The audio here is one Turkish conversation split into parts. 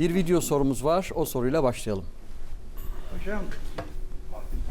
Bir video sorumuz var. O soruyla başlayalım. Hocam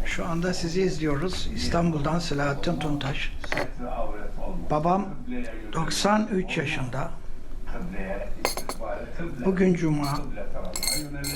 şu anda sizi izliyoruz. İstanbul'dan Selahattin Tuntaş. Babam 93 yaşında. Bugün cuma.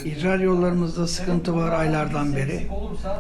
İdrar yollarımızda sıkıntı var aylardan beri.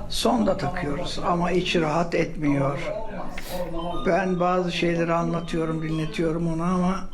Sonda takıyoruz ama içi rahat etmiyor. Ben bazı şeyleri anlatıyorum, dinletiyorum ona ama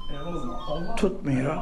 tutmuyor.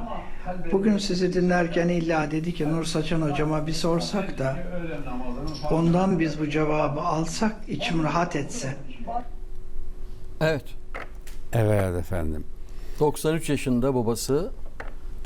Bugün sizi dinlerken illa dedi ki Nur Saçan hocama bir sorsak da ondan biz bu cevabı alsak içim rahat etse. Evet. Evet efendim. 93 yaşında babası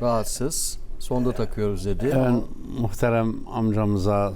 rahatsız. Sonda takıyoruz dedi. Ben muhterem amcamıza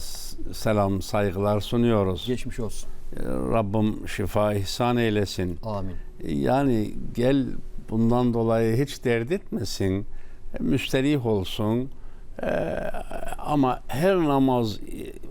selam, saygılar sunuyoruz. Geçmiş olsun. Ee, Rabbim şifa ihsan eylesin. Amin. Yani gel bundan dolayı hiç dert etmesin. Müsterih olsun. Ee, ama her namaz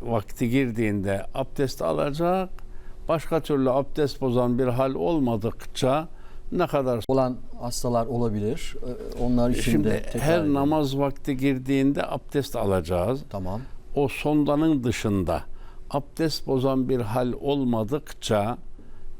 vakti girdiğinde abdest alacak. Başka türlü abdest bozan bir hal olmadıkça ne kadar Olan hastalar olabilir. Ee, Onlar için Şimdi de tekrar her namaz vakti girdiğinde abdest alacağız. Tamam. O sondanın dışında abdest bozan bir hal olmadıkça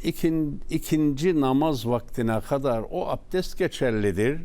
ikin, ikinci namaz vaktine kadar o abdest geçerlidir.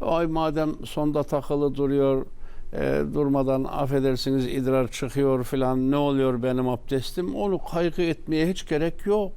Ay madem sonda takılı duruyor, e, durmadan affedersiniz idrar çıkıyor filan ne oluyor benim abdestim onu kaygı etmeye hiç gerek yok.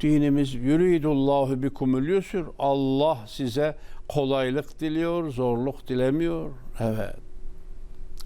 Dinimiz yuridullahu bikumul yusur. Allah size kolaylık diliyor, zorluk dilemiyor. Evet.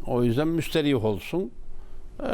O yüzden müsterih olsun. Ee,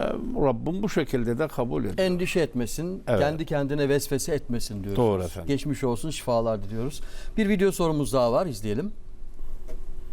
Rabbim bu şekilde de kabul ediyor. Endişe etmesin, Evet. kendi kendine vesvese etmesin diyoruz. Doğru efendim. Geçmiş olsun, şifalar diliyoruz. Bir video sorumuz daha var, izleyelim.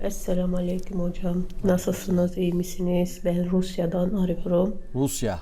Esselamu Aleyküm hocam. Nasılsınız? iyi misiniz? Ben Rusya'dan arıyorum. Rusya.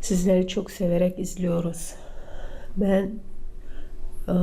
Sizleri çok severek izliyoruz. Ben e,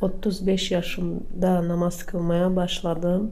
35 yaşımda namaz kılmaya başladım.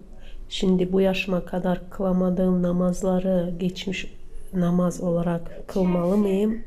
Şimdi bu yaşıma kadar kılamadığım namazları geçmiş namaz olarak kılmalı mıyım?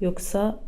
Yoksa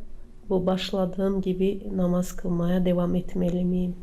bu başladığım gibi namaz kılmaya devam etmeli miyim?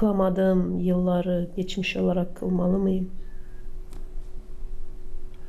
Kılamadığım yılları geçmiş olarak kılmalı mıyım?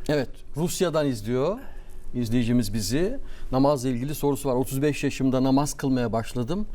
Evet, Rusya'dan izliyor izleyicimiz bizi. Namazla ilgili sorusu var. 35 yaşımda namaz kılmaya başladım.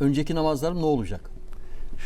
Önceki namazlarım ne olacak?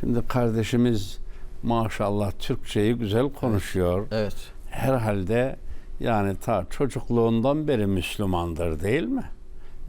Şimdi kardeşimiz maşallah Türkçeyi güzel konuşuyor. Evet. Herhalde yani ta çocukluğundan beri Müslümandır değil mi?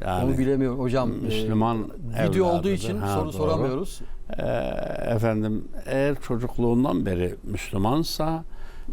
Yani Onu bilemiyorum hocam. Müslüman e, video olduğu için Ha, soru doğru. soramıyoruz. Ee, efendim eğer çocukluğundan beri Müslümansa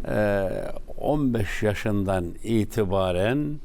e, 15 yaşından itibaren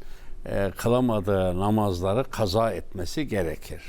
e, kılamadığı namazları kaza etmesi gerekir.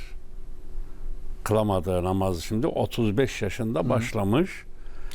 Kılamadığı namaz şimdi 35 yaşında başlamış.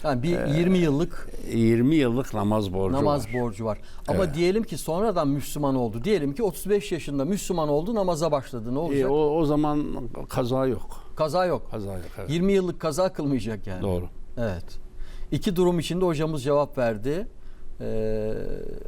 Yani bir 20 yıllık 20 yıllık namaz borcu namaz var. borcu var. Ama diyelim ki sonradan Müslüman oldu. Diyelim ki 35 yaşında Müslüman oldu, namaza başladı. Ne E, olacak? o, o zaman kaza yok. Kaza yok. Kaza yok. evet. 20 yıllık kaza kılmayacak yani. Doğru. Evet. İki durum içinde hocamız cevap verdi. Ee,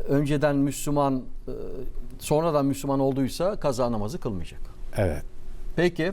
önceden Müslüman, e, sonradan Müslüman olduysa kaza namazı kılmayacak. Evet. Peki.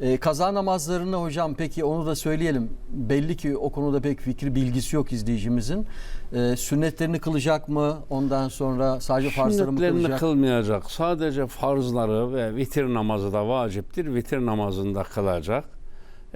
E, kaza namazlarını hocam peki onu da söyleyelim. Belli ki o konuda pek fikri bilgisi yok izleyicimizin. E, sünnetlerini kılacak mı? Ondan sonra sadece farzları mı Sünnetlerini kılacak? kılmayacak. Sadece farzları ve vitir namazı da vaciptir. Vitir namazında kılacak.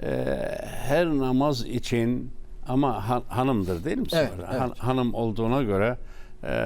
Ee, her namaz için ama han- hanımdır değil mi? Evet, evet. Han- hanım olduğuna göre e,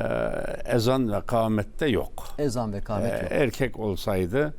ezan ve kâmette yok. Ezan ve kâmet Ee, yok. erkek olsaydı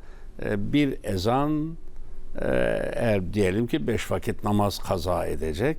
e, bir ezan e, eğer diyelim ki beş vakit namaz kaza edecek.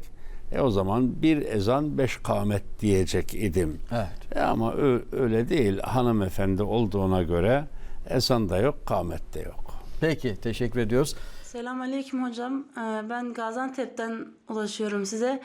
E o zaman bir ezan beş kâmet diyecek idim. Evet. E ama ö- öyle değil. Hanımefendi olduğuna göre ezan da yok, kâmet de yok. Peki teşekkür ediyoruz. Selamünaleyküm hocam. Ee, Ben Gaziantep'ten ulaşıyorum size.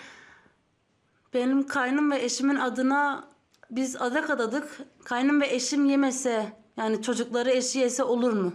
Benim kaynım ve eşimin adına biz adak adadık. Kaynım ve eşim yemese yani çocukları eşi yese olur mu?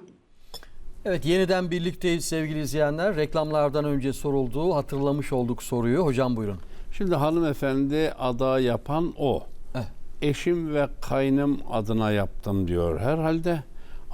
Evet yeniden birlikteyiz sevgili izleyenler. Reklamlardan önce sorulduğu hatırlamış olduk soruyu. Hocam buyurun. Şimdi hanımefendi ada yapan o. Evet. Eşim ve kaynım adına yaptım diyor. Herhalde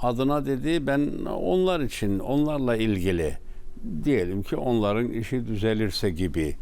adına dediği ben onlar için, onlarla ilgili. Diyelim ki onların işi düzelirse gibi.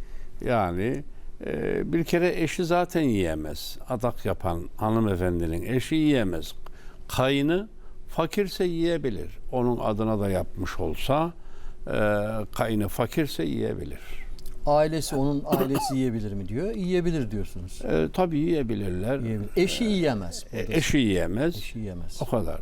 Yani Ee, bir kere eşi zaten yiyemez. Adak yapan hanımefendinin eşi yiyemez. Kayını fakirse yiyebilir. Onun adına da yapmış olsa e, kayını fakirse yiyebilir. Ailesi onun ailesi yiyebilir mi diyor. Yiyebilir diyorsunuz. E, tabii yiyebilirler. Yiyebilir. Eşi yiyemez. E, eşi yiyemez. Eşi yiyemez. O kadar.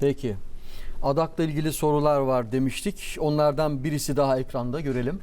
Peki. Adakla ilgili sorular var demiştik. Onlardan birisi daha ekranda görelim.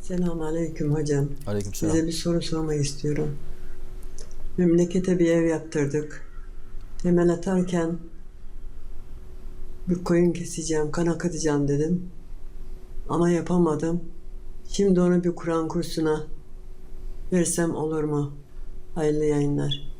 Selamun Aleyküm hocam. Aleykümselam. Size bir soru sormak istiyorum. Memlekete bir ev yaptırdık. Temel atarken bir koyun keseceğim, kan akıtacağım dedim. Ama yapamadım. Şimdi onu bir Kur'an kursuna versem olur mu? Hayırlı yayınlar.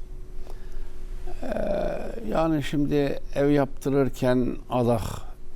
Yani şimdi ev yaptırırken adak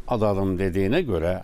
adadım dediğine göre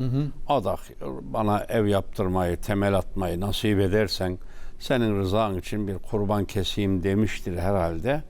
adak bana ev yaptırmayı, temel atmayı nasip edersen senin rızan için bir kurban keseyim demiştir herhalde.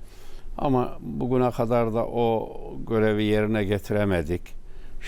Ama bugüne kadar da o görevi yerine getiremedik.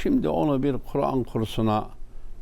Şimdi onu bir Kur'an kursuna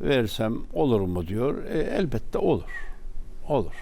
versem olur mu diyor. E, elbette olur. Olur.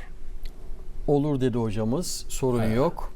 Olur dedi hocamız. Sorun yok.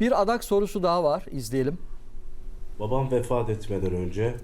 Bir adak sorusu daha var. İzleyelim. Babam vefat etmeden önce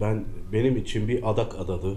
ben benim için bir adak adadı.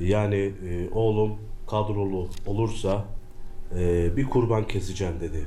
Yani e, oğlum kadrolu olursa e, bir kurban keseceğim dedi.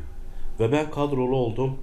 Ve ben kadrolu oldum.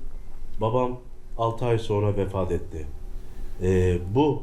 Babam 6 ay sonra vefat etti. E, bu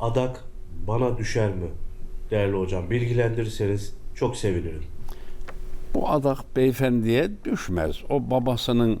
adak bana düşer mi? Değerli hocam bilgilendirirseniz çok sevinirim. Bu adak beyefendiye düşmez. O babasının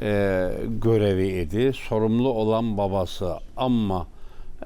e, göreviydi. Sorumlu olan babası ama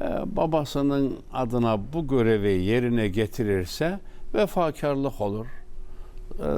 e, babasının adına bu görevi yerine getirirse vefakarlık olur. E,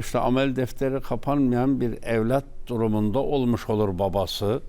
işte amel defteri kapanmayan bir evlat durumunda olmuş olur babası.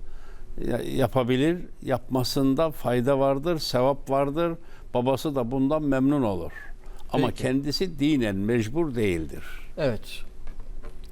Ya- yapabilir, yapmasında fayda vardır, sevap vardır. Babası da bundan memnun olur. Ama Peki. kendisi dinen mecbur değildir. Evet.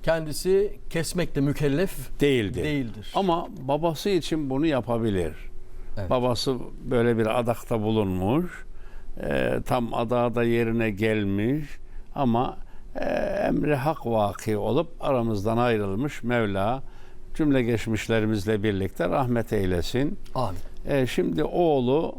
Kendisi kesmekle mükellef değildir. değildir. Ama babası için bunu yapabilir. Evet. Babası böyle bir adakta bulunmuş. Ee, tam adağı da yerine gelmiş ama e, emri hak vaki olup aramızdan ayrılmış Mevla cümle geçmişlerimizle birlikte rahmet eylesin. Amin. E, şimdi oğlu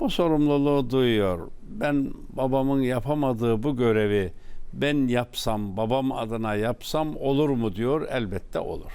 bu sorumluluğu duyuyor. Ben babamın yapamadığı bu görevi ben yapsam, babam adına yapsam olur mu diyor. Elbette olur.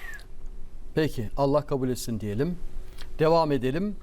Peki. Allah kabul etsin diyelim. Devam edelim.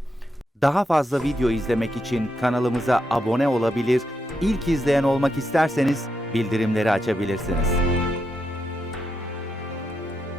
Daha fazla video izlemek için kanalımıza abone olabilir, ilk izleyen olmak isterseniz bildirimleri açabilirsiniz.